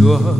l'histoire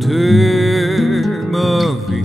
de ma vie.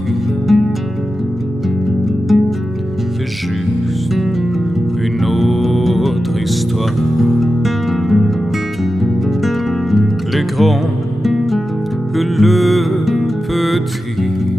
C'est juste une autre histoire. Les grands que le petit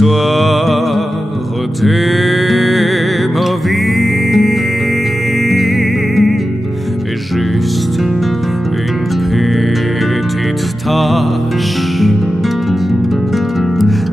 L'histoire de ma vie est juste une petite tâche.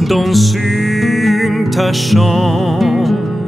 Dans une tâche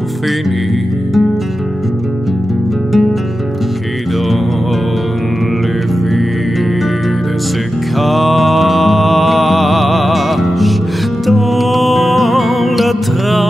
infinie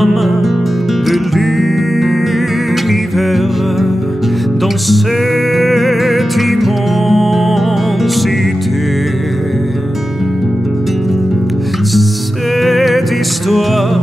de l'univers dans cette immensité. Cette histoire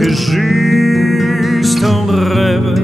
est juste un rêve,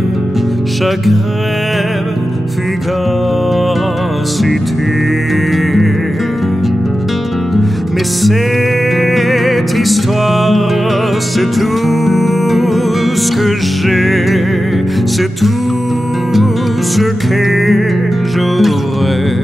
chaque rêve fugacité. Mais cette histoire, c'est tout c'est tout ce que j'aurai.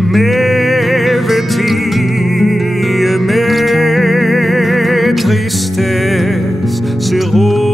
Mes vêtements, mes tristesses, c'est.